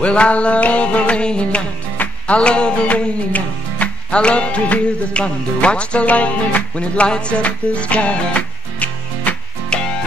Well, I love a rainy night. I love a rainy night. I love to hear the thunder, watch the lightning when it lights up the sky.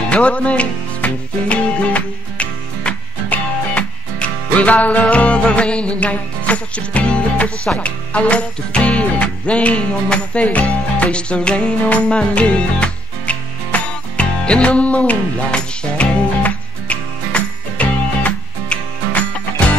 You know it makes me feel good. Well, I love a rainy night, such a beautiful sight. I love to feel the rain on my face, taste the rain on my lips. In the moonlight shadows.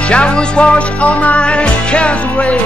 Showers wash all my cares away.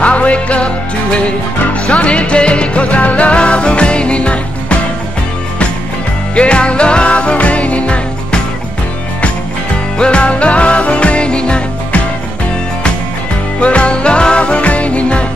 I wake up to a sunny day, cause I love a rainy night. Yeah, I love a rainy night. Well, I love a rainy night. Well, I love a rainy night.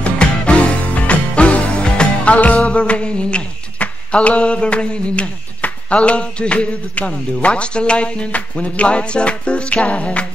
Ooh, ooh. I love a rainy night. I love a rainy night. I love to hear the thunder, watch the lightning when it lights up the sky.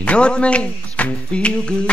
You know it makes me feel good.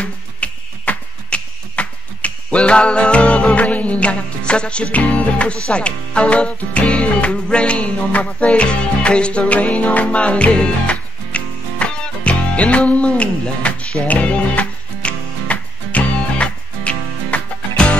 Well, I love a rainy night, it's such a beautiful sight. I love to feel the rain on my face, taste the rain on my lips. In the moonlight shadows.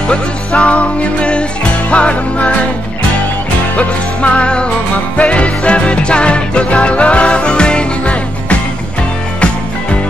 What's a song in this heart of mine.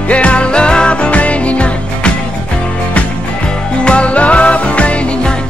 Yeah, I love a rainy night. Ooh, I love a rainy night.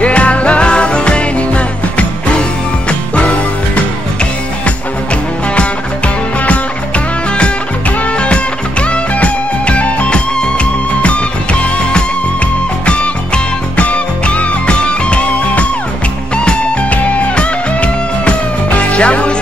Yeah, I love a rainy night. Ooh, ooh.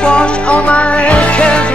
Wash all my